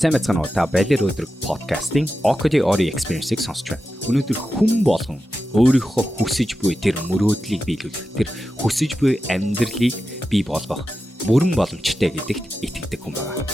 Сайн байцгаана уу? Та Балер өдрөг подкастын Okodi Ori Experience-ийг сонсч байна. Өнөөдөр хүн болгон өөрийнхөө хүсэж буй тэр мөрөөдлийг биелүүлэх, тэр хүсэж буй амьдралыг бий болгох бүрэн боломжтой гэдэгт итгэдэг хүн байна.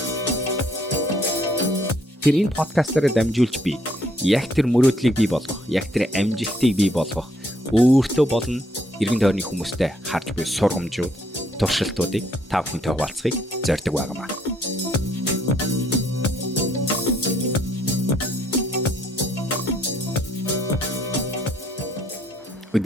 Тэр энэ подкастаараа дамжуулж би яг тэр мөрөөдлийг бий болгох, яг тэр амжилтыг бий болгох өөртөө болон иргэн тойрны хүмүүстэй харж буй сургамжууд, туршилтуудыг та бүхэнтэй хуваалцахыг зорддог байнамаа.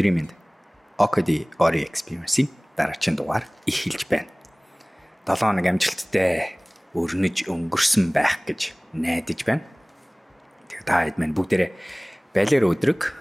Өдрийн мэнд Okadi Ori Experience-ийн дараагийн дугаар эхэлж байна. 7 хоног амжилттай өрнөж өнгөрсөн байх гэж найдаж байна. Тэгээ та хэд мэн бүгдээрээ балер өдрөг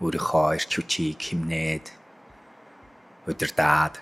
өөрийнхөө эрч хүчийг химнээд удирдаад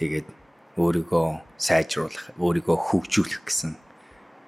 тэгээд өөрийгөө сайжруулах, өөрийгөө хөгжүүлэх гэсэн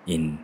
энэ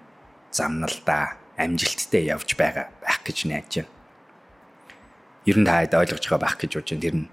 замналдаа амжилттай явж байгаа байх гэж найдаж байна ер нь та хэд ойлгож байгаа байх гэж бодож байна. Тэр нь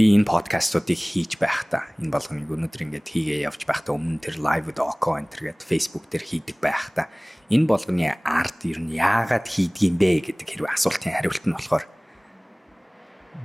би энэ подкастуудыг хийж байхдаа энэ болгоныг өнөөдөр ингээд хийгээ явж байхдаа өмнө тэр live доко энтер гэдэг Facebook дээр хийдэг байхдаа энэ болгоны арт ер нь яагаад хийдгийм бэ гэдэг хэрвээ асуултын хариулт нь болохоор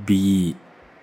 би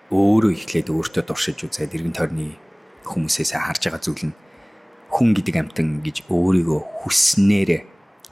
өөрөө ихлээд өөртөө дуршиж үзээд иргэн тойрны хүмүүсээс харж байгаа зүйл нь хүн гэдэг амтан гэж өөрийгөө хүснээрээ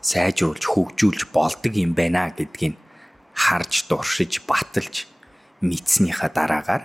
сайжруулж хөгжүүлж болдог юм байна гэдгийг харж дуршиж баталж мэдснийхаа дараагаар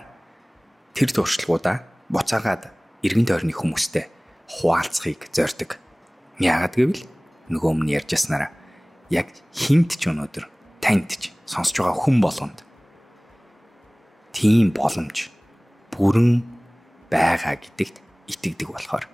тэр туршлагуудаа буцаагаад эргэн тойрны хүмүүстэй хуваалцахыг зорддог. Яагаад гэвэл нөгөө өмнө ярьжсанараа яг хинт ч өнөөдөр танд ч сонсож байгаа хүн болгонд тийм боломж бүрэн байгаа гэдэгт итгэдэг болохоор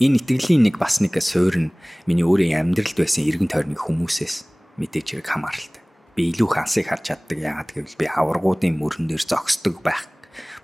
энэ итгэлийн нэг бас нэг суурь нь миний өөрийн амьдралд байсан эргэн тойрны хүмүүсээс мэдээж хэрэг хамааралтай би илүү их ансыг харж чаддаг. Яагаад гэвэл би аваргуудын мөрөн дээр зогсдог байх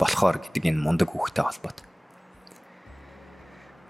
болохоор гэдэг энэ мундаг хүүхдэд холбоотой.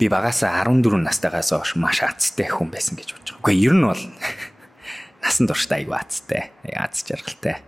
Би багасаа 14 настайгаас хойш маш азтай хүн байсан гэж бодож байгаа. Гэхдээ ер нь бол насан туршдаа аягүй азтай, аз жаргалтай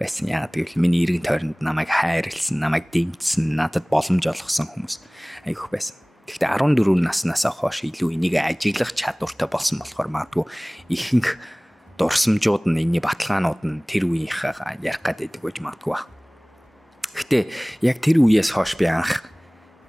байсан. Яагаад гэвэл миний иргэн тойронд намайг хайрлсан, намайг дэмжсэн, надад боломж олгосон хүмүүс аягүй байсан. Гэхдээ 14 наснаас хойш илүү энийг ажиглах чадвартай болсон болохоор магадгүй ихэнх дурсамжууд нь энэний баталгаанууд нь тэр үеийнхээ ярих гад байдаг гэж магадгүй ба. Гэтэ яг тэр үеэс хойш би анх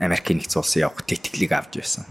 Америкийн нэгдсэн улсын явах тэтгэлийг авч байсан.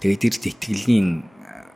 Тэгээд тэр тэтгэлийн э,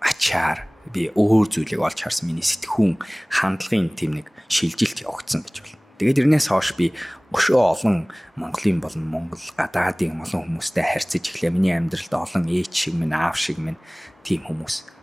ачаар би өөр зүйлийг олж харсан миний сэтгхүүн хандлагын тэм нэг шилжилт явагдсан гэж байна. Тэгээд тэрнээс хойш би өшөө олон Монголын болон Монгол гадаадын олон хүмүүстэй харьцаж эхлэв. Миний амьдралд олон ээж шиг минь аав шиг минь тийм хүмүүс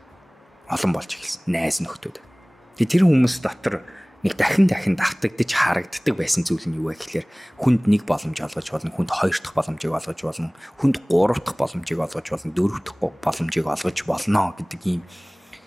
олон болж эхэлсэн. Найз нөхдүүд. Тэгээ тэр хүмүүс дотор нэг дахин дахин давтагдж харагддаг байсан зүйл нь юу вэ гэхээр хүнд нэг боломж олгож болно, хүнд хоёр дахь боломжийг олгож болно, хүнд гурав дахь боломжийг олгож болно, дөрөв дахь боломжийг олгож болно гэдэг ийм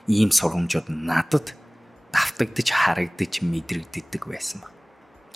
ийм сургамжууд надад давтагдж харагдаж мэдрэгддэг байсан ба.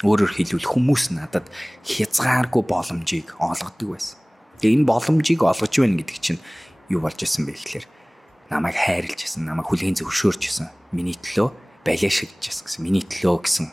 Өөрөөр хэлбэл хүмүүс надад хязгааргүй боломжийг олгодог байсан. Тэгээ энэ боломжийг олгож байна гэдэг чинь юу болж исэн бэ гэхээр намайг хайрлж байсан, намайг хүлээн зөвшөөрч байсан. Миний төлөө балиа шигдэж байсан гэсэн. Миний төлөө гэсэн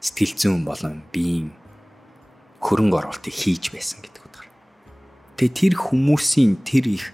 сэтгэл зүйн болон биеийн хөрөнгө оруулалтыг хийж байсан гэдэг утгаар. Тэгээ тэр хүмүүсийн тэр их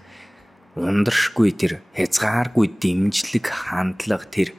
ундрашгүй тэр хязгааргүй дэмжлэг хандлага тэр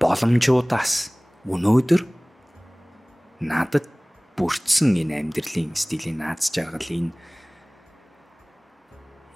боломжуудаас өнөөдөр надад бүрдсэн энэ амьдралын стилийн наац жаргал энэ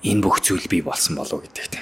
энэ бүх зүйл би болсон болов гэдэгт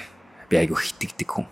би айгүй хитэгдэг хүн.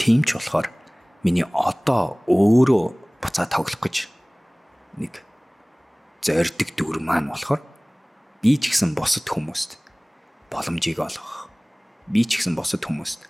Тийм ч болохоор миний одоо өөрөө буцаа тоглох гэж нэг зорддог дүр маань болохоор би ч гэсэн босод хүмүүст боломжийг олгох. Би ч гэсэн босод хүмүүст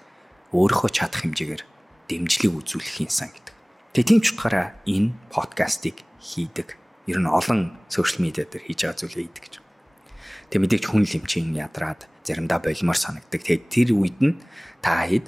өөрийнхөө чадах хэмжээгээр дэмжлэг үзүүлэх юмсан гэдэг. Тэгээ тийм ч утгаараа энэ подкастыг хийдэг. Ер нь олон сошиал медиа дээр хийж байгаа зүйлээ хийдэг гэж. Тэг мэдээч хүн лимчин ядраад заримдаа болимор санагдаг. Тэгээд тэр үед нь та хэд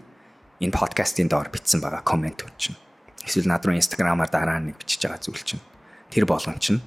энэ подкастын доор бичсэн байгаа комментүүд чинь эсвэл над руу инстаграмаар дараа нэг бичиж байгаа зүйл чинь тэр болгон чинь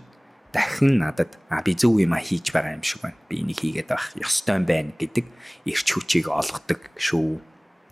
дахин надад а би зөв юм а хийж байгаа юм шиг байна. Би энийг хийгээд байх ёстой юм байна гэдэг эрч хүчийг олгодог шүү.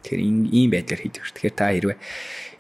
Тэгэхээр ийм байдлаар хийдэг. Тэгэхээр та хэрвээ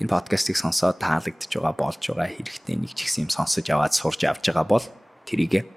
энэ подкастыг сонсоод таалагдж байгаа болж байгаа хэрэгтэй нэг ч ихсэн юм сонсож аваад сурж авч байгаа бол тэрийг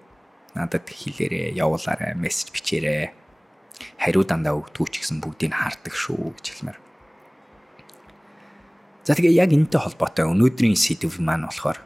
надад хэлээрээ явуулаарай мессеж бичээрэй Хариу дандаа өгдөггүй ч гэсэн бүгдийг хардаг шүү гэж хэлмээр. За тэгээ яг энэтэй холбоотой өнөөдрийн сэдв маань болохоор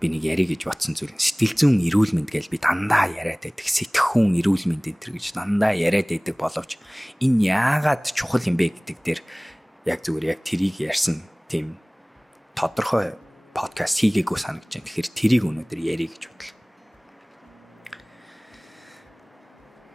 би нэг яри гэж бодсон зүйл сэтгэл зүйн эрүүл мэнд гэж би дандаа яриад байдаг сэтгэхүүн эрүүл мэнд энэ гэж дандаа яриад байдаг боловч энэ яагаад чухал юм бэ гэдэг дээр яг зүгээр яг трийг ярьсан тийм тодорхой подкаст хийгээгүй санагдаж байна. Тэгэхээр трийг өнөөдөр ярих гэж бодлоо.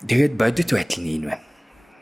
Тэгээд бодит байдал нь энэ байна.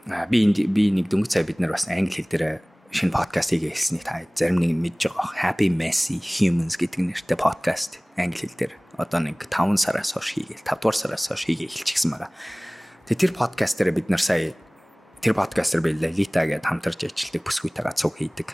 А би би нэг дөнгөж цай бид нар бас англи хэл дээр шинэ подкаст хийгээ хэлсний та зарим нэг нь мэдж байгаа. Happy Messy Humans гэдэг нэртэй подкаст англи хэл дээр одоо нэг 5 сараас хойш хийгээл 5 дугаар сараас хойш хийгээ эхэлчихсэн байгаа. Тэгээ тэр подкаст дээр бид нар сая тэр подкастер би Лалита гэдээ хамтарч ажилладаг бүсгүйтэйгээ цуг хийдэг.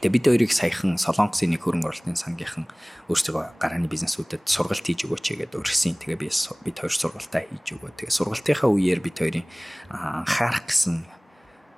Тэгээ бид хоёрыг саяхан Солонгосын нэг хөрөнгө оруулалтын сангийнхан өөрсдөө гарааны бизнесүүдэд сургалт хийж өгөөч гэдэг өргөсөн. Тэгээ би бид хоёр сургалтаа хийж өгөө. Тэгээ сургалтынхаа үеэр бид хоёрын анхаарах гэсэн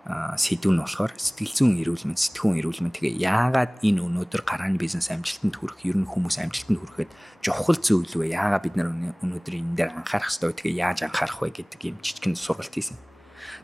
сэдв нь болохоор сэтгэл зүйн эрүүл мэнд, сэтгүүн эрүүл мэнд. Тэгээ яагаад энэ өнөөдөр гарааны бизнес амжилтанд хүрэх, ер нь хүмүүс амжилтанд хүрэхэд жохол зүйл вэ? Яагаад бид нар өнөөдөр энэ дээр анхаарах ёстой вэ? Тэгээ яаж анхаарах вэ гэдэг юм жижигхэн сургалт хийсэн.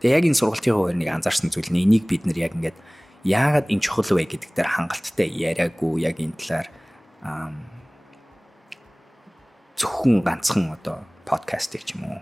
Тэгээ яг энэ сургалтын хуваар нэг анзаарсан зүйл нь энийг бид нар яг ингээд яагаад энэ чухал вэ гэдэг дээр хангалттай яриаггүй яг энэ талаар зөвхөн ганцхан одоо подкастыг ч юм уу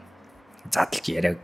задлж яриаг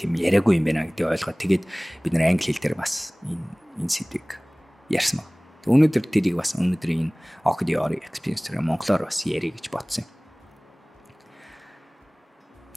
тийм яриаггүй юм байна гэдгийг ойлгоод тэгээд бид нар англи хэл дээр бас энэ энэ сэдвийг ярьсан ба. Өнөөдөр тэрийг бас өнөөдрийн энэ audio experience дээр монголоор бас ярих гэж бодсон юм.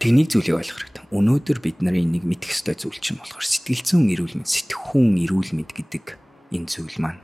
Тэнийг зүйлийг ойлгох хэрэгтэй. Өнөөдөр бид нарын нэг мэдэх ёстой зүйл чинь болохоор сэтгэл зүйн эрүүл мэнд, сэтгхүүн эрүүл мэнд гэдэг энэ зүйл маань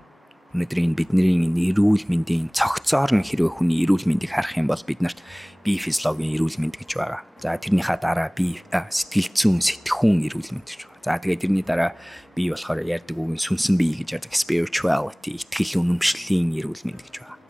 өнөөдөр энэ бидний энэ эрүүл мэндийн цогцоор нь хэрвээ хүний эрүүл мэндийг харах юм бол бид нарт бие физиологийн эрүүл мэнд гэж байгаа. За тэрнийхаа дараа бие сэтгэл зүйн сэтгхүүн эрүүл мэнд гэж байгаа. За тэгээд тэрний дараа бие болохоор ярьдаг үг нь сүнсэн бие гэж ярьдаг spirituality, итгэл үнэмшлийн эрүүл мэнд гэж байгаа.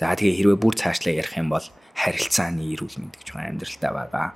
За тэгээ хэрвээ бүр цаашлаа ярих юм бол харилцааны эрүүл мэнд гэж байгаа амьдралтай байгаа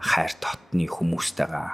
хайр дотны хүмүүстэйгээ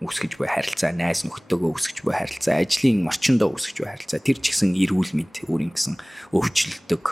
үсгэж буй харилцаа, найз нөхдөөгөө үсгэж буй харилцаа, ажлын орчиндөө үсгэж буй харилцаа тэр ч гэсэн эрүүл мэнд өөрийн гэсэн өвчлөлдөг,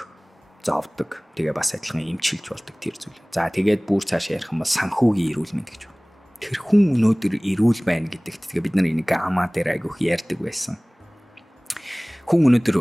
зовдөг. Тэгээ бас адилхан эмчилж болдог тэр зүйл. За тэгээд бүр цааш ярих юм бол санхүүгийн эрүүл мэнд гэж байна. Тэр хүн өнөөдөр эрүүл байна гэдэгт тэгээ бид нар энийг гама дээр айгүйх ярьдаг байсан. Хүн өнөөдөр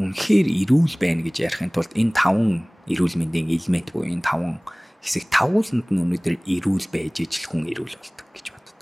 үнэхээр эрүүл байна гэж ярихын тулд энэ таван эрүүл мэндийн элемент буюу энэ таван хэсэг тавууланд нь өнөөдөр эрүүл байж ижил хүн эрүүл болдог гэж боддог.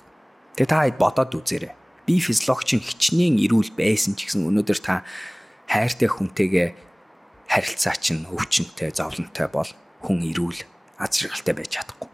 Тэгээ та хэд бодоод үзээрэй. Би физиологч хичнээн эрүүл байсан ч гэсэн өнөөдөр та хайртай хүнтэйгээ харилцаа чинь өвчнөй, зовлонтой бол хүн эрүүл аз жаргалтай байж чадахгүй.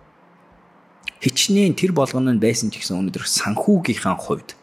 Хичнээн тэр болгоно нь байсан ч гэсэн өнөөдөр санхүүгийнхаа хувьд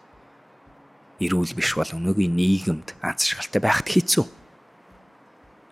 эрүүл биш бол өнөөгийн нийгэмд аз жаргалтай байхад хэцүү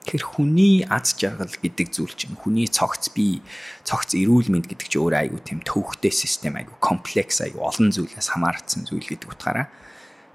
Тэгэхээр хүний аз жаргал гэдэг зүйл чинь хүний цогц бие, цогц эрүүл мэнд гэдэг чинь өөр айгүй тийм төвхтэй систем айгүй комплекс айгүй олон зүйлээс хамаарсан зүйл гэдэг утгаараа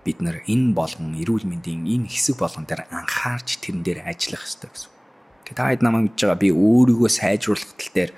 бид нар энэ болгон эрүүл мэндийн энэ хэсэг болгон дээр анхаарч тэрэн дээр ажиллах хэрэгтэй гэсэн. Тэгээд та хэд намайг гэж байгаа би өөрийгөө сайжруулах тал дээр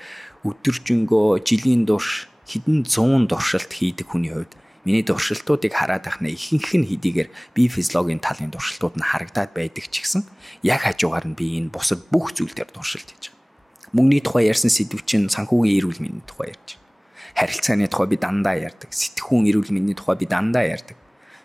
өдөржингөө жилийн турш хэдэн 100 туршилт хийдэг хүний хувьд Миний туршилтуудыг хараад ахна ихэнх нь хэдийгээр би физиологийн талын туршилтууд нь харагдаад байдаг ч гэсэн яг хажуугаар нь би энэ бусад бүх зүйл дээр туршилт хийж байгаа. Мөнгөний тухай ярьсан сэдв чинь санхүүгийн эрүүл мэндийн тухай ярьж байна. Харилцааны тухай би дандаа ярьдаг. Сэтгхүүн эрүүл мэндийн тухай би дандаа ярьдаг.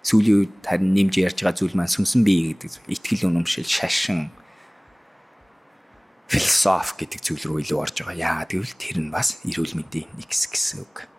Сүүлийн үед харин нэмж ярьж байгаа зүйл маань сүнсэн бие гэдэг итгэл үнэмшил, шашин, философи гэдэг зүйл рүү илүү орж байгаа. Яагаад гэвэл тэр нь бас эрүүл мэндийн нэг хэсэг гэсэн үг.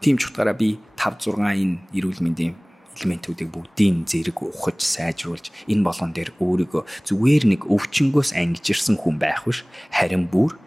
Тийм ч утгаараа би 5 6 энэ эрүүл мэндийн элементүүдийг бүгдийн зэрэг ухаж сайжруулж энэ болгон дээр өөрийгөө зүгээр нэг өвчнгөөс ангижирсан хүн байх биш харин бүр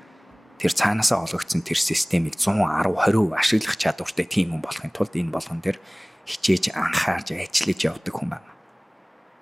тэр цаанаасаа ологдсон тэр системийг 110 20% ашиглах чадвартай тийм хүн болохын тулд энэ болгон дээр хичээж анхаарч ажиллаж явдаг хүн байна.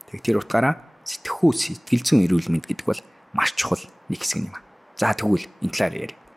Тэг тэр утгаараа сэтгхүү сэтгэл зүйн эрүүл мэнд гэдэг бол маш чухал нэг хэсэг юм. За тэгвэл энэ талаар ярив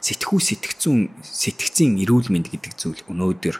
сэтгхүү сэтгцэн сэтгцийн эрүүл мэнд гэдэг зүйл өнөөдөр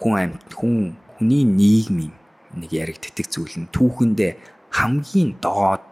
хүн амьд хүн хүний нийгмийн нэг яригддаг зүйл нь түүхэндээ хамгийн доод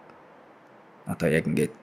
одоо яг ингээд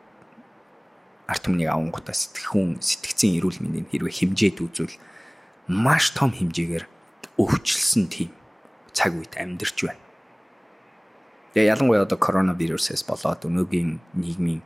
арт түмнийг авангуудаа сэтгхүүн сэтгцийн эрүүл мэндийн хэрвээ хэмжээд үзвэл маш том хэмжээгээр өвчлсөн тийм цаг үед амьдарч байна. Тэгээ ялангуяа одоо коронавирусээс болоод өнөөгийн нийгмийн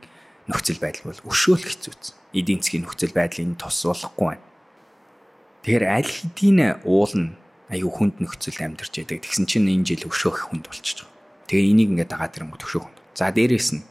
нөхцөл байдал бол өшөөлөх хэцүүц. Эдийн засгийн нөхцөл байдлын тус болохгүй байна. Тэгэхээр аль хэдийн уул нь аюу хүнд нөхцөл амьдарч байдаг. Тэгсэн чинь энэ жил өшөөх хүнд болчихж байгаа. Тэгээ энийг ингээд дагаад ирэнгүүт өшөөх хүнд. За дээрэс нь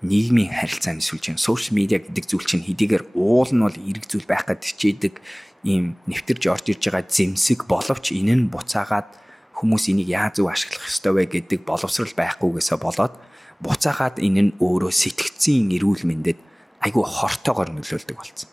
нийгмийн харилцааны сүлж юм сошиал медиа гэдэг зүйл чинь хэдийгээр уул нь бол эрг зүйл байх гэж хичээдэг ийм нэвтэрж орж ирж байгаа зэмсэг боловч энэ нь буцаагаад хүмүүс энийг яаж зөв ашиглах ёстой вэ гэдэг боловсрал байхгүйгээсээ болоод буцаагаад энэ нь өөрөө сэтгцийн эрүүл мэндэд айгүй хортоогоор нөлөөлдөг болсон.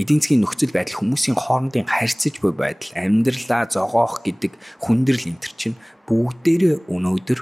Эдийн засгийн нөхцөл байдал хүмүүсийн хоорондын харьцаж буй байдал, амьдралаа зогоох гэдэг хүндрэл энэ төр чинь бүгдээрээ өнөөдөр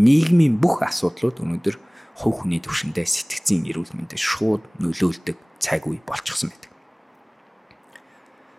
нийгмийн бүх асуудлууд өнөөдөр хувь хүний төвшөндөө сэтгцийн эрүүл мэндэд шууд нөлөөлдөг цаг үе болчихсон байдаг.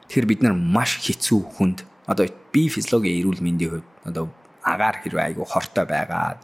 Тэгэхээр бид нар маш хэцүү хүнд одоо бие физиологийн эрүүл мэндийн хувьд одоо агаар хэрвээ айгүй хортой байгаад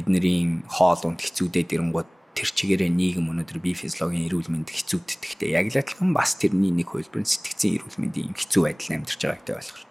бидний хоол унд хэцүүдээд ирэнгууд тэр чигээрээ нийгэм өнөөдөр бие физиологийн эрүүл мэнд хэцүүддэгтэй яг л адилхан бас тэрний нэг хөлбөр сэтгцийн эрүүл мэндийн хэцүү байдал амьдарч байгааг тэ ойлгох.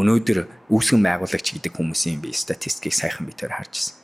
Өнөөдөр үүсгэн байгуулагч гэдэг хүмүүсийн би статистикийг сайхан би тэр харж ирсэн.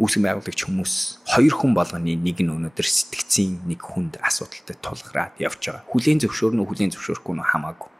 Үүсгэн байгуулагч хүмүүс хоёр хүн болгоны нэг нь өнөөдөр сэтгцийн нэг хүнд асуудалтай тулгараад явж байгаа. Хүлийн зөвшөөрнө хүлийн зөвшөөрөхгүй нь хамаагүй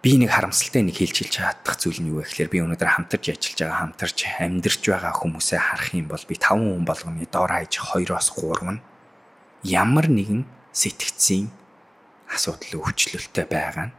би нэг харамсалтай нэг хэлж хэлж чадах зүйл нь юу вэ гэхээр би өнөөдөр хамтарч ажиллаж байгаа хамтарч амьдарч байгаа хүмүүсээ харах юм бол би 5 хүн болгоны доор хаяж 2-оос 3 нь ямар нэгэн сэтгцийн асуудал өвчлөлттэй байгаа нь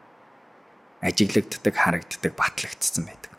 ажиглагддаг, харагддаг, батлагдсан байдаг.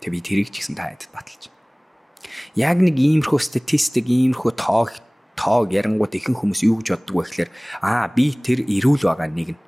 Тэг би тэрийг ч гэсэн та хэд баталж. Яг нэг иймэрхүү статистик, иймэрхүү тоог тоог ярангууд ихэнх хүмүүс юу гэж боддог вэ гэхээр аа би тэр эрүүл байгаа нэг нь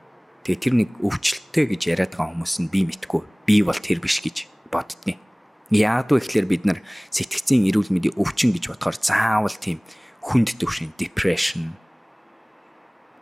Тэгээ тэр нэг өвчлөлттэй гэж яриад байгаа хүмүүс нь би мэдгүй. Би бол тэр биш гэж боддгийн. Яг уу ихлээр бид нар сэтгцийн эрүүл мэндийн өвчин гэж бодохоор заавал тийм хүнд төвшин depression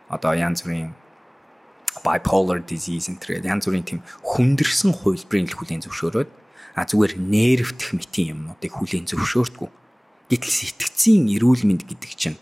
одоо янз бүрийн bipolar disease энэ янз бүрийн тийм хүндэрсэн хувилбарын л хүлийн зөвшөөрөөд а зүгээр нервтэх мэтийн юмнуудыг хүлийн зөвшөөртгүү. Гэтэл сэтгцийн эрүүл мэнд гэдэг чинь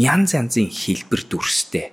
янз янзын хэлбэр дүрстэй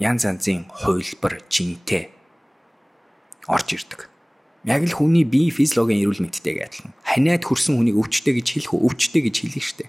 янз янзын хувилбар жинтэй орж ирдэг. Яг л хүний бие физиологийн эрүүл мэндтэй адилхан. Ханиад хүрсэн хүнийг өвчтэй гэж хэлэх үү? Өвчтэй гэж хэлнэ штэ.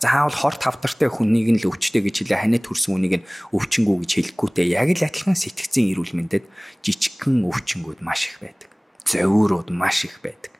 Заавал хорт хавтартай хүнийг нь л өвчтэй гэж хэлээ ханиад хүрсэн хүнийг нь өвчнгүү гэж хэлэхгүйтэй яг л адилхан сэтгцийн эрүүл мэндэд жижигхэн өвчнгүүд маш их байдаг. Зовиурууд маш их байдаг.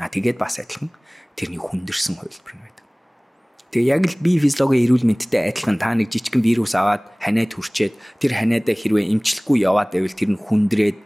А тэгээд бас адилхан тэрний хүндэрсэн хувилбар нь байдаг. Тэгээ яг л бие физиологийн эрүүл мэндтэй адилхан та нэг жижигхэн вирус аваад ханиад хүрчээд тэр ханиадаа хэрвээ эмчлэхгүй яваад байвал тэр нь хүндрээд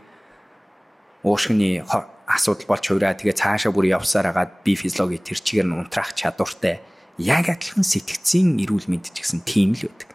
уушгины асуудал болж хувраа тэгээ цаашаа бүр явсаар агаад бие физиологийн тэр чигээр нь унтраах чадвартай яг адилхан сэтгцийн эрүүл мэнд ч гэсэн тийм л байдаг.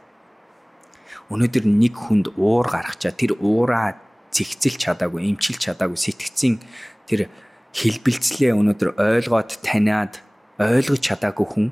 Өнөөдөр нэг хүнд уур гаргачаа тэр уураа зэгцэлж чадаагүй, эмчилж чадаагүй сэтгцийн тэр хэлбэлцлээ өнөөдөр ойлгоод таниад ойлгож чадаагүй хүн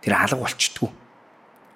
тэр алга болчтгүй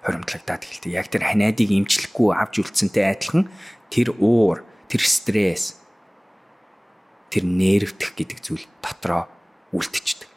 хоримтлагдаад эхэлдэг. Яг тэр ханиадыг имжлэхгүй авч үлдсэнтэй адилхан тэр уур, тэр стресс, тэр нервтэх гэдэг зүйл дотроо үлдчихдэг.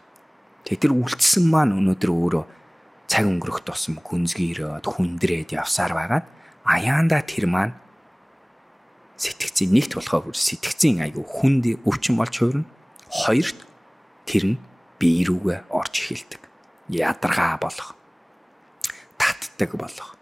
Тэгээ тэр үлдсэн маань өнөөдөр өөрөө цаг өнгөрөх тусам гүнзгийрээд хүндрээд явсаар байгаад аяанда тэр маань сэтгцийн нэгт болохоо бүр сэтгцийн айгу хүнд өвчин болж хувирна. Хоёрт тэр нь бие рүүгээ орж эхэлдэг ядаргаа болох. Татдаг болох.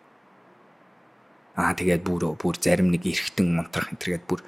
Аа тэгээд бүр бүр зарим нэг эргэтэн унтрах энэ төргээд бүр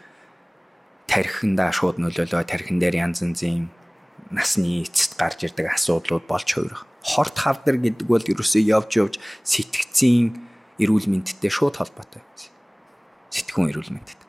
тархиндаа шууд нөлөөлөө тархин дээр янз янзын насны эцэст гарч ирдэг асуудлууд болж хувирах. Хорт хавдар гэдэг бол ерөөсөө явж явж сэтгцийн эрүүл мэндтэй шууд холбоотой. Сэтгүүн эрүүл мэндэд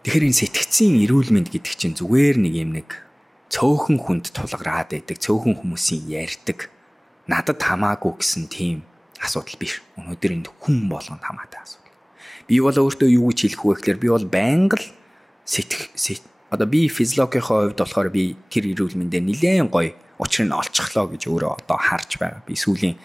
Тэгэхээр энэ сэтгцийн эрүүл мэнд гэдэг чинь зүгээр нэг юм нэг цөөхөн хүнд тулгараад байдаг, цөөхөн хүмүүсийн ярьдаг надад хамаагүй гэсэн тийм асуудал биш. Өнөөдөр энд хүн болгонд хамаатай асуудал. Би бол өөртөө юу гэж хэлэх вэ гэхээр би бол байнга л сэтг одоо би физиологийнхоо хувьд болохоор би тэр эрүүл мэндээ нэлээд гоё учрыг нь олцглоо гэж өөрөө одоо харж байгаа. Би сүүлийн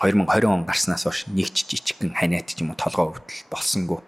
2020 он гарснаас хойш нэг ч жижигхэн ханиат ч юм уу толгоо өвдөл болсонгүй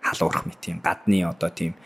халуурах мэт юм гадны одоо тийм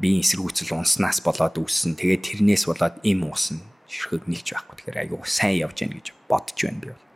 биеийн эсэргүүцэл унснаас болоод үүссэн. Тэгээд тэрнээс болоод им уусна. Ширхэг нэгж байхгүй. Тэгэхээр айгүй сайн явж гэнэ гэж бодож байна би бол.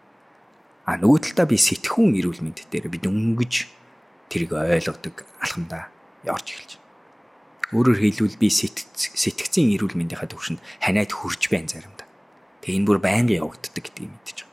А нөгөө талдаа би сэтгхүүн эрүүл мэнд дээр би дөнгөж тэрийг ойлгодог алхамдаа явж эхэлж байна. Өөрөөр хэлбэл би сэтгцийн эрүүл мэндийнхаа төвшөнд ханиад хүрж байна заримдаа. Тэгээ энэ бүр байнга явагддаг гэдгийг мэдчихэж байгаа.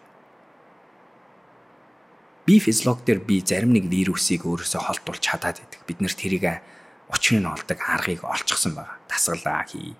Би физиолог дээр би зарим нэг вирусыг өөрөөсөө холдуулж чадаад байдаг. Бид нэр тэрийг учрыг нь олдог аргыг олчихсан байгаа. Дасгалаа хий.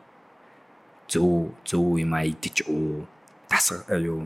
Зөө зөө юм а идэж уу. Дасгал юу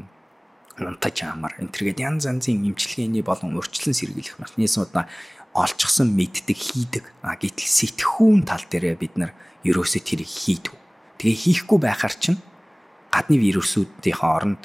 унтаж амар энэ төргээд янз янзын имчилгээний болон урьдчилан сэргийлэх механизмууд олчихсон мэддэг хийдэг. А гэтэл сэтгхүүн тал дээрээ бид нар ерөөсөө тэрийг хийдэг. Тэгээ хийхгүй байхаар чинь гадны вирусүүдийн хооронд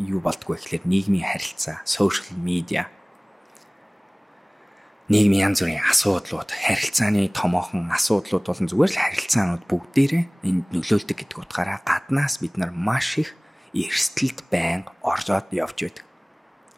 юу болдгоо гэхэлэр нийгмийн харилцаа, social media нийгмийн янз бүрийн асуудлууд, харилцааны томоохон асуудлууд болон зүгээр л харилцаанууд бүгдээрээ энд нөлөөлдөг гэдэг утгаараа гаднаас бид нар маш их эрсдэлд байнга оржоод явж байдаг.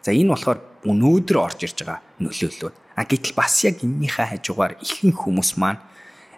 За энэ болохоор өнөөдөр орж ирж байгаа нөлөөллүүд. А гэтэл бас яг эннийхээ хажуугаар ихэнх хүмүүс маань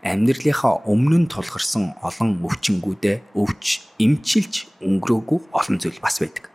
амьдралынхаа өмнө нь тулгарсан олон өвчнгүүдээ өвч эмчилж өнгөрөөгүй олон зүйл бас байдаг.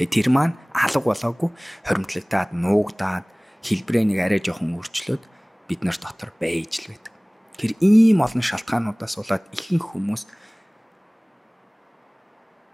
Тэгээ тэр маань алга болоогүй хоримтлагтаад нуугдаад хэлбэрээ нэг арай жоохон өөрчлөөд бид нар дотор байж л байдаг. Тэр ийм олон шалтгаануудаас болоод ихэнх хүмүүс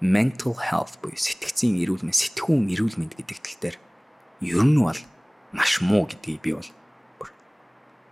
mental health буюу сэтгцийн эрүүл мэнд, сэтгүүн эрүүл мэнд гэдэг тал дээр ер нь бол маш муу гэдгийг би бол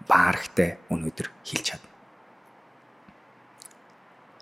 баарахтай өнөөдөр хэлж чадна.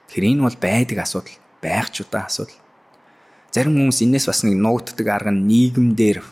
Тэр энэ бол байдаг асуудал, байх ч удаа асуудал. Зарим хүмүүс энэс бас нэг нуугддаг арга нь нийгэмдэр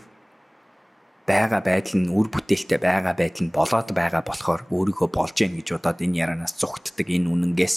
байгаа байдал нь үр бүтээлтэй байгаа байдал нь болоод байгаа болохоор өөрийгөө болж гин гэж бодоод энэ ярианаас зүгтдэг энэ үнэнгээс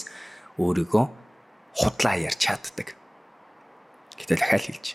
өөрийгөө худлаа ярьж чаддаг. Гэтэл дахиад хэлж.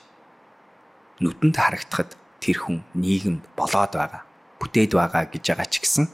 Нүдэнд харагдахад тэр хүн нийгэмд болоод байгаа, бүтээд байгаа гэж байгаа ч гэсэн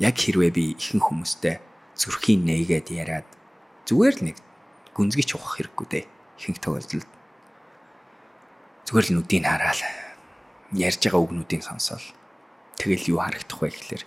яг хэрвээ би ихэнх хүмүүстэй зүрхийн нээгээд яриад зүгээр л нэг гүнзгийч ухах хэрэггүй дээ. Ихэнх тохиолдолд зүгээр л нүдийг хараад ярьж байгаа үгнүүдийн сонсоол тэгэл юу харагдах вэ гэхэлэр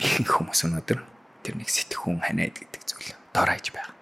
ихэнх хүмүүс өнөөдөр тэр нэг сэтгхүүн ханиад гэдэг зүйл дор хаяж байгаа.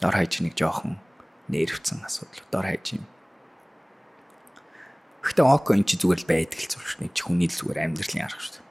Дор хаяж нэг жоохон нэрвцэн асуудал дор хаяж юм. Гэхдээ око эн чи зүгээр л байдаг л зүйл шүү дээ. Хүний л зүгээр амьдралын арга шүү дээ.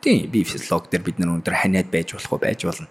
Тийм би физиолог дээр бид нар өнөөдөр ханиад байж болох уу байж болно.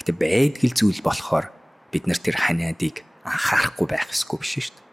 Гэхдээ байдгал зүйл болохоор бид нар тэр ханиадыг анхаарахгүй байх ёсгүй биш шүү дээ.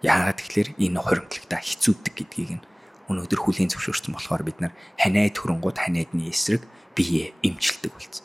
Яагаад тэгэхээр энэ хоримтлагтаа хэцүүдэг гэдгийг нь өнөөдөр хүлийн зөвшөөрсөн болохоор бид нар ханиад хөрөнгүүд ханиадны эсрэг бие эмчилдэг болсон.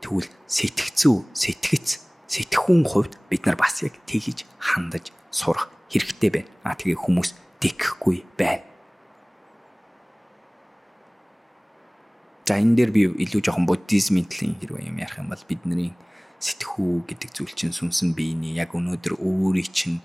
Тэгвэл сэтгцүү, сэтгэц, сэтгхүүн хувьд бид нар бас яг тэгж хандаж сурах хэрэгтэй байна. А тэгээ хүмүүс тэгхгүй байна. За энэ дээр би илүү жоохон буддизмын талын хэрвээ юм ярих юм бол бидний сэтгхүү гэдэг зүйл чинь сүнсэн биений яг өнөөдөр өөрийн чинь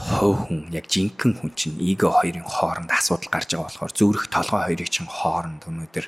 хов хүн яг жинхэнэ хүн чинь эго хоёрын хооронд асуудал гарч байгаа болохоор зүрх толгой хоёрыг чинь хооронд өнөөдөр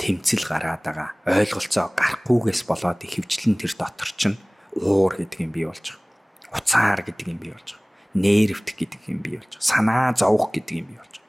тэмцэл гараад байгаа ойлголцоо гарахгүйгээс болоод хөвчлэн тэр дотор чинь уур гэдэг юм бий болж байгаа. Уцаар гэдэг юм бий болж байгаа. Нервт гэдэг юм бий болж байгаа. Санаа зовох гэдэг юм бий болж байгаа.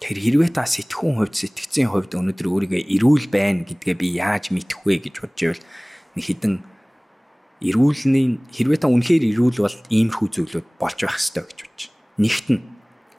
Тэр хэрвээ та сэтгхүүн хувьд сэтгцийн хувьд өнөөдөр өөрийгөө эрүүл байна гэдгээ би яаж мэдэх вэ гэж бодж байвал нэг хідэн эрүүлний хэрвээ та үнэхээр эрүүл бол иймэрхүү зүйлүүд болж байх ёстой гэж бодож. Нэгт нь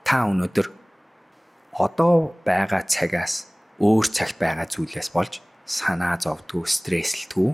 та өнөөдөр одоо байгаа цагаас өөр цагт байгаа зүйлээс болж санаа зовдгоо, стресслтгүү,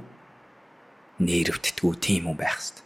нервтдгүү тийм хүн байх ёстой.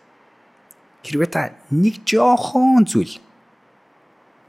Хэрвээ та нэг жоохон зүйл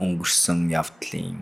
өнгөрсөн явдлын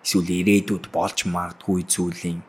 эсвэл ирээдүйд болж магадгүй зүйлийн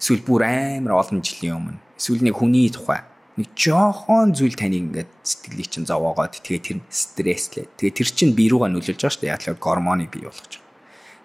эсвэл бүр амар олон жилийн өмнө эсвэл нэг хүний тухай нэг жоохон зүйл таны ингээд сэтгэлийг чинь зовоогоод тэгээ тэр стресслээ. Тэгээ тэр чинь бие рүүгээ нөлөөлж байгаа шүү дээ. Яг л гормоныг бий болгож байгаа.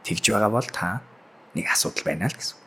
Тэгж байгаа бол та нэг асуудал байна л гэсэн.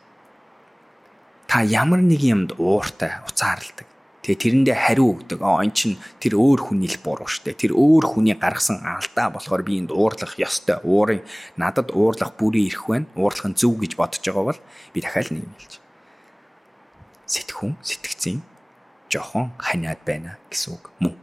Та ямар нэг юмд ууртай, уцаарладаг. Тэгээ тэрэндээ хариу өгдөг. Аа эн чин тэр өөр хүний л буруу шүү дээ. Тэр өөр хүний гаргасан алдаа болохоор би энд уурлах ёстой. Уурын надад уурлах бүрий ирэх байна. Уурлах нь зөв гэж бодож байгаа бол би дахиад нэг юм хэлж. Сэтгхүн, сэтгцэн жоохон ханиад байна гэсэн үг мөн.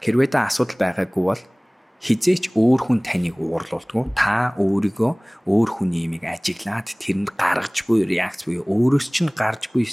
Хэрвээ та асуудал байгаагүй бол хизээч өөр хүн таныг уурлуулдгүй та өөрийгөө өөр хүний имийг ажиглаад тэрэнд гаргаж буй реакц буюу өөрөөс чинь гарч буй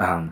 а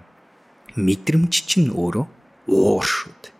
мэдрэмж чинь өөрөө уур шүү дээ.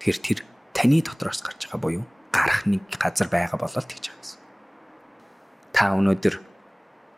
Тэр тэр таны дотроос гарч байгаа буюу гарах нэг газар байгаа болол тэгж байгаа гэсэн. Та өнөөдөр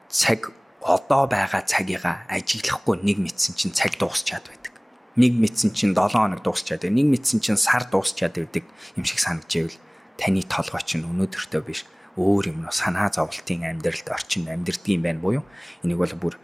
цаг одоо байгаа цагийгаа ажиглахгүй нэг мэдсэн чинь цаг дуусчаад байдаг. Нэг мэдсэн чинь 7 хоног дуусчаад байдаг. Нэг мэдсэн чинь сар дуусчаад байдаг юм шиг санагдчихвэл таны толгой чинь өнөөдөртөө биш өөр юм санаа зовлтын амьдралд орчин амьдрдаг юм байна буюу энийг бол бүр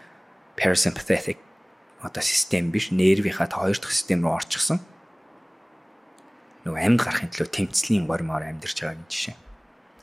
parasympathetic одоо систем биш нервийнхаа та хоёр дахь систем рүү орчихсон. Нөгөө амьд гарахын төлөө тэмцлийн гормоор амьдарч байгаа гэж жишээ.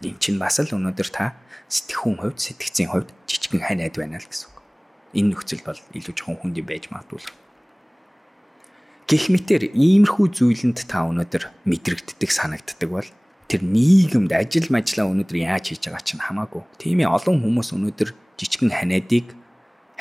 Энд чинь бас л өнөөдөр та сэтгхүүн хувьд сэтгцийн хувьд жижигэн ханаад байна л гэсэн үг. Энэ нөхцөл бол илүү жоохон хүнд юм байж магадгүй. Гэх мэтэр иймэрхүү зүйлэнд та өнөөдөр мэдрэгддэг санагддаг бол тэр нийгэмд ажил мажлаа өнөөдөр яаж хийж байгаа чинь хамаагүй. Тийм ээ олон хүмүүс өнөөдөр жижигэн ханиадыг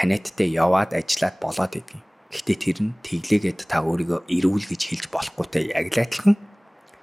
ханиадтай яваад ажиллаад болоод идэв. Гэхдээ тэр нь тэглээгээд та өөрийгөө эрүүл гэж хэлж болохгүйтэй яг л адилхан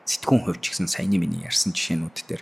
сэтгүүн хувьч гэсэн саяны миний ярьсан жишээнүүд дээр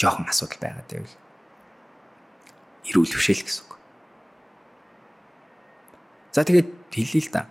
жоохон асуудал байгаад байвал эрүүл бишэл гэсэн үг. За тэгээд хэлээ л да.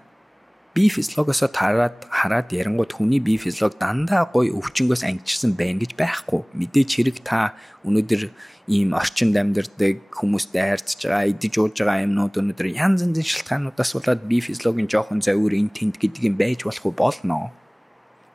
Би физиологосоо тараад хараад ярангууд хүний бие физиолог дандаа гоё өвчнгөөс ангижсан байна гэж байхгүй. Мэдээч хэрэг та өнөөдөр ийм орчинд амьдардаг хүмүүстэй харьцаж байгаа, идэж ууж байгаа юмнууд өнөөдөр янз янзын шалтгаануудаас болоод бие физиологийн жоохон завир эн тэнд гэдэг юм байж болох болно.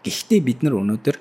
Гэхдээ бид нар өнөөдөр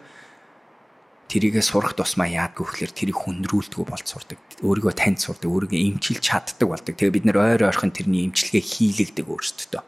тэрийгэ сурах тусмаа яадгүй гэхээр тэрийг хүндрүүлдэг болд сурдаг. Өөрийгөө танд сурдаг, өөрийгөө эмчилж чаддаг болдог. Тэгээ бид нэр ойр ойрхон тэрний эмчилгээ хийлэгдэг өөрсдөө.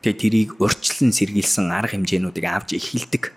Тэгээ тэрийг урьдчилан сэргийлсэн арга хэмжээнүүдийг авч эхэлдэг.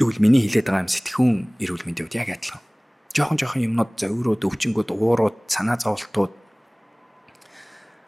Тэгвэл миний хэлээд байгаа юм сэтгхүүн эрүүл мэндийн үед яг адилхан. Жохон жохон юмнууд зовирууд, өвчнгүүд, уурууд, санаа зовлтууд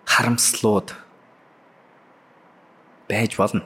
харамслууд байж болно.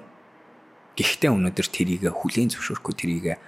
Гэхдээ өнөөдөр тэрийг хүлийн зөвшөөрөхгүй тэрийг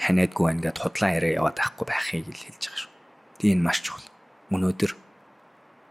ханиадгүй байна гэд худлаа яриа яваад байхгүй байхыг л хэлж байгаа шүү. Тийм энэ маш чухал. Өнөөдөр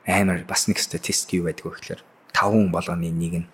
амар бас нэг статистик юу байдг вэ гэхээр 5 хүн болгоны нэг нь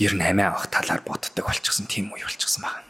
ер нь амиа авах талаар боддог болчихсон тийм үе болчихсон байна.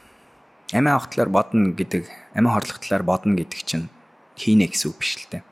Амиа авах талаар бодно гэдэг, амиа хорлох талаар бодно гэдэг чинь хийнэ гэсэн үг биш л дээ.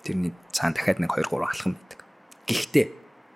Тэрний цаана дахиад нэг 2 3 алхам байдаг. Гэхдээ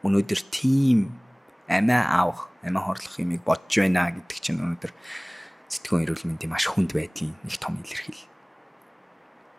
өнөөдөр тийм амиа авах, амиа хорлох юмыг бодж байна гэдэг чинь өнөөдөр сэтгүүн эрүүл мэндийн маш хүнд байдлын нэг том илэрхийл.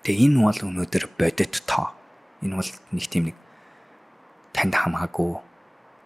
Тэгээ энэ бол өнөөдөр бодит тоо. Энэ бол нэг тийм нэг танд хамаагүй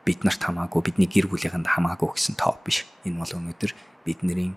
бид нарт хамаагүй бидний гэр бүлийнхэнд хамаагүй гэсэн тоо биш. Энэ бол өнөөдөр бидний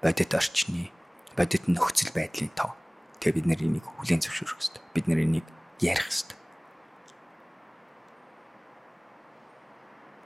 бодит орчны бодит нөхцөл байдлын тоо. Тэгээ бид нар энийг хүлээн зөвшөөрөх хэрэгтэй. Бид нар энийг ярих хэрэгтэй.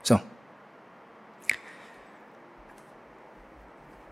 So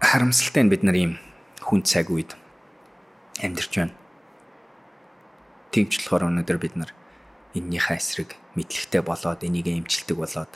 харамсалтай нь бид нар ийм хүн цаг үед амьдарч байна. Тэгж болохоор өнөөдөр бид нар эннийхээ эсрэг мэдлэгтэй болоод энийг эмчилдэг болоод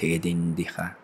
тэгээд энэндийнхаа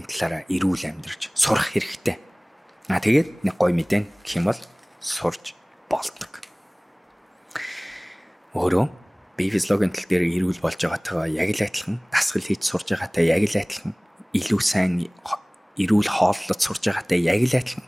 энэ талаараа эрүүл амьдарч сурах хэрэгтэй. Аа тэгээд нэг гой мэдэн гэх юм бол сурж болдог. Өөрөө бие физиологийн тал дээр эрүүл болж байгаагаа яг л адилхан дасгал хийж сурж байгаатай яг л адилхан илүү сайн эрүүл хооллолт сурж байгаатай яг л адилхан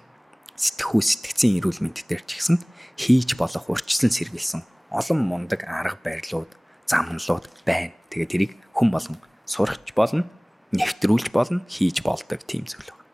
сэтгхүү сэтгцийн эрүүл мэнд дээр ч гэсэн хийж болох урьдчилан сэргийлсэн олон мундаг арга барилууд, замналууд байна. Тэгээ тэрийг хүн болгон сурахч болно, нэвтрүүлж болно, хийж болдог тийм зүйл байна.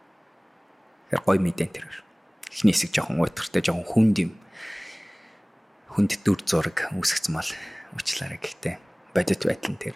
Тэгэхээр гой мэдэн тэр. Эхний хэсэг жоохон уйтгартай, жоохон хүнд юм. Хүнд дүр зураг үүсгэсэн мал уучлаарай гэхдээ бодит байдлын тэр.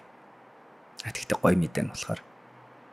А тэгтээ гой мэдэн болохоор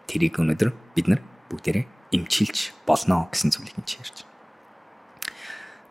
тэрийг өнөөдөр бид нар бүгдээрээ эмчилж болно гэсэн зүйлийг нь ярьж байна.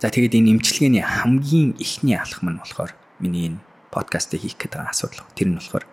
За тэгээд энэ эмчилгээний хамгийн ихний алхам нь болохоор миний энэ подкастыг хийх гэдэг асуудал. Тэр нь болохоор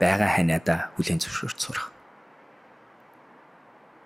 байгаа ханиада хүлээн зөвшөөрч сурах.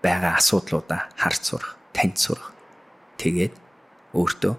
байгаа асуудлуудаа харж сурах, таньж сурах. Тэгээд өөртөө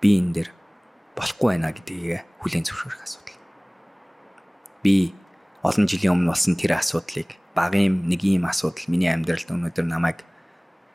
би энэ дэр болохгүй байна гэдгийг хүлээн зөвшөөрөх асуудал. Би олон жилийн өмнө болсон тэр асуудлыг багын нэг юм асуудал миний амьдралд өнөөдөр намайг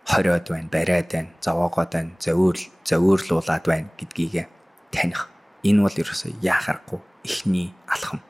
хориод байна, бариад байна, зовоогоод байна, зовиор зовиорлуулад байна гэдгийг таних. Энэ бол ерөөсөө яахааргүй ихний алхам.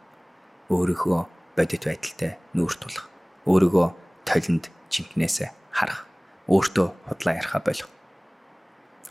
Өөрийнхөө бодит байдалтай нүүр тулах. Өөрийгөө толинд жинкнээсээ харах. Өөртөө худлаа яриха болох.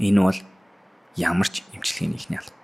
Энэ бол ямар ч эмчилгээний ихний алхам.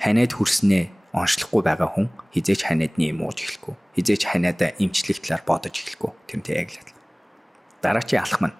Ханиад хүрснээ онцлохгүй байгаа хүн хизээч ханиадны юм ууж эхлэхгүй. Хизээч ханиадаа эмчлэх талаар бодож эхлэхгүй. Тэрнтэй яг л адилхан. Дараачийн алах маань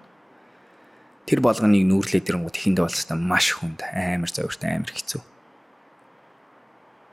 Тэр болгоныг нүүрлээд ирэнгүүт ихэндээ болцтой маш хүнд амар зовиртой амар хэцүү.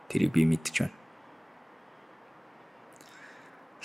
Тэрийг би байна.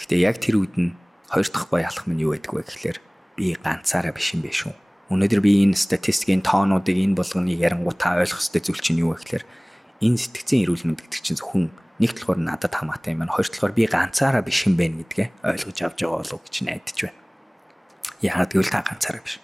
Гэтэ яг тэр үед нь хоёр дахь гоё алах минь юу байдг вэ гэхлээр би ганцаараа биш юм бэ шүү. Өнөөдөр би энэ статистикийн тоонуудыг энэ болгоныг ярангуй та ойлгох ёстой зүйл чинь юу вэ гэхлээр энэ сэтгцийн эрүүл мэнд гэдэг чинь зөвхөн нэг талаар надад хамаатай юм байна. Хоёр талаар би ганцаараа биш юм байна гэдгээ ойлгож авч байгаа болов гэж найдаж байна. Яагаад гэвэл та ганцаараа биш.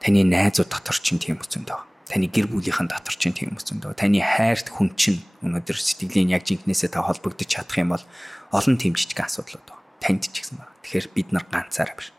Таны найзууд дотор чинь тийм үсэндөө. Таны гэр бүлийнхэн дотор чинь тийм үсэндөө. Таны хайрт хүн чинь өнөөдөр сэтгэлийн яг жинкнээсээ та холбогдож чадах юм бол олон тийм жижиг асуудлууд байна. Танд ч гэсэн байна. Тэгэхээр бид нар ганцаараа биш.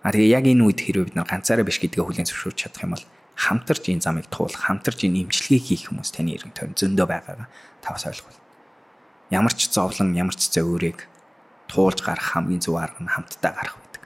А тэгээ яг энэ үед хэрвээ бид нар ганцаараа биш гэдгээ хүлээн зөвшөөрч чадах юм бол хамтарч энэ замыг туулах, хамтарч энэ имчилгээг хийх хүмүүс таны эргэн тойрон зөндөө байгаагаа та бас ойлгох. Ямар ч зовлон, ямар ч зөөрийг туулж гарах хамгийн зөв арга нь хамтдаа гарах байдаг.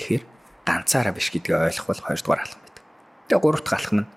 Тэгэхээр ганцаараа биш гэдгээ ойлгох бол хоёрдугаар алхам байдаг. Тэгээ гурав дахь алхам нь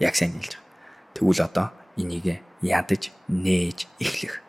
яг сайн хэлж байгаа. Тэгвэл одоо энийг ядаж, нээж эхлэх.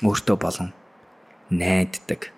Өөртөө болон найддаг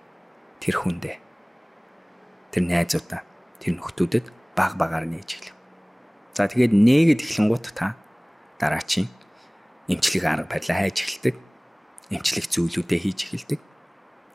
тэр хүндээ тэр найзуудаа тэр нөхдүүдэд баг багаар нээж эхлэв. За тэгээд нээгээд эхлэнгуут та дараачийн эмчлэг арга барилаа хайж эхэлдэг. Эмчлэг зүйлүүдээ хийж эхэлдэг.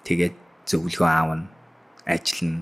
Тэгээд зөвлөгөө аавна, ажиллана.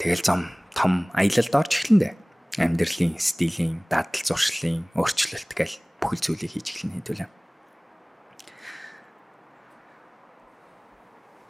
Тэгэл зам том аялалд орж эхлэндэ. Амьдралын стилийн, дадал зуршлын өөрчлөлт гэл бүхэл зүйлийг хийж эхлэнэ хэдүүлээ.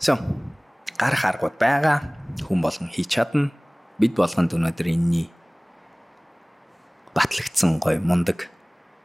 So гарах аргууд байгаа. Хүн болгон хийж чадна. Бид болгонд өнөөдөр энэний батлагдсан гой мундаг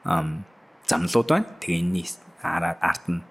замлууд байна. Тэгээ энэний арт нь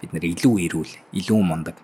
бид нэр илүү эрүүл, илүү мундаг.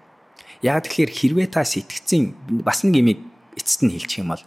Яг тэгэхээр хэрвээ та сэтгцийн бас нэг юм эцэст нь хэлчих юм бол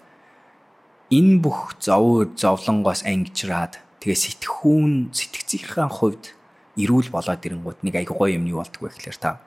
энэ бүх зовөр зовлонгоос ангижраад тэгээ сэтгхүүн сэтгцийнхаа хувьд эрүүл болоод ирэнгүүт нэг айгуу гоё юм юу болдгоо гэхэлэр та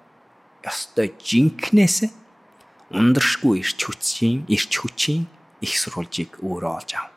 ёстой жинкнээс ундрашгүй ирч хүчийн ирч хүчийн их сурвалжийг өөрөө олж ав.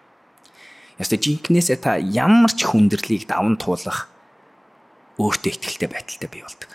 Яста жинкнээсээ та ямар ч хүндрэлийг даван туулах өөртөө ихтэй байдалтай бий болдог.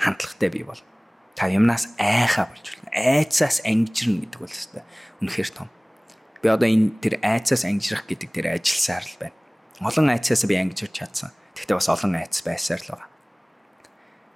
Хандлагатай бий бол. Та юмнаас айхаа болж болно. Айцаас ангижирна гэдэг бол хэвээр үнэхээр том. Би одоо энэ тэр айцаас ангижрах гэдэг тэр ажилсаар л байна. Олон айцаас би ангижирч чадсан. Гэхдээ бас олон айц байсаар л байгаа.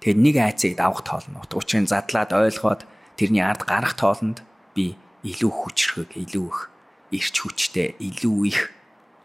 Тэгээд нэг айцыг давах тоолно. Учрын задлаад ойлгоод тэрний ард гарах тоолонд би илүү хүчрхэг, илүү их ирч хүчтэй, илүү их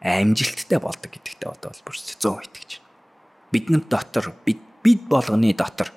амжилттай болдог гэдэгтээ одоо бол бүр 100% итгэж байна. Бидний дотор бид бид болгоны дотор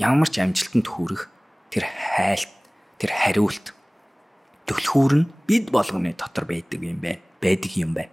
ямар ч амжилтанд хүрэх тэр хайлт, тэр хариулт төлхүүр нь бид болгоны дотор байдаг юм байна. Байдаг юм байна.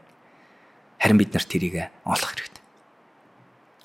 Харин бид нарт тэрийг олох хэрэгтэй.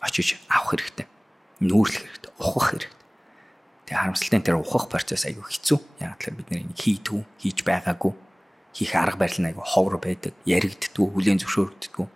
Очиж авах хэрэгтэй. Нүүрлэх хэрэгтэй. Ухах хэрэгтэй. Тэгээ харамсалтай тэр ухах процесс айгүй хэцүү. Яг л бид нэг хийдгүү, хийж байгаагүй. Хийх арга барил нь айгүй ховор байдаг, яригддгүү, хүлэн зөвшөөрөгддгүү.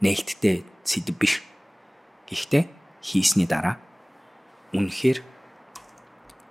Нээлттэй сэдв биш. Гэхдээ хийсний дараа үнэхээр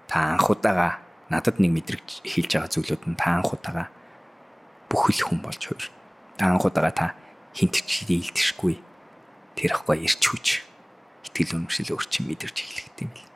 та анх удаага надад нэг мэдрэгч хэлж байгаа зүйлүүд нь та анх удаага бүхэл хүн болж хувир. Та анх удаага та хинтч дийлдэшгүй тэр ихгүй ирч хүч итгэл үнэмшил өөрчн мэдэрч эхлэх юм бэл.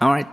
Alright.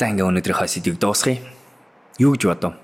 За ингээ өнөөдрийнхөө сэдвийг дуусгая. Юу гэж бодов?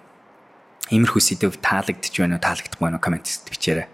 Иймэрхүү сэдв таалагдчих байна уу, таалагдахгүй байна уу коммент бичээрэй.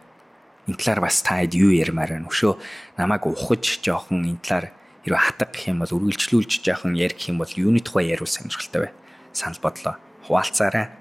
Энэ талаар бас таад юу ярмаар байна. Өшөө намайг ухаж жоохон энэ талаар хэрвээ хатаг гэх юм бол үргэлжлүүлж жоохон ярих юм бол юуны тухай яриул сонирхолтой бай. Санал бодлоо хуваалцаарай.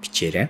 Бичээрэй.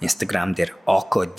Instagram дээр okod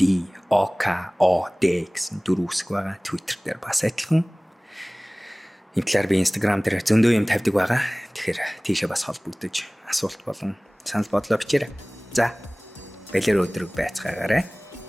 okod гэсэн дөрөв үсэг байгаа. Twitter дээр бас адилхан Энэ талаар би Instagram дээр зөндөө юм тавьдаг байгаа. Тэгэхээр тийшээ бас холбогдож асуулт болон санал бодлоо бичээрэй. За. Балер өдрөг байцгаагаарай.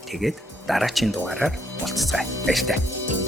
Тэгээд дараачийн дугаараар уулзцгаая. Баяр таа.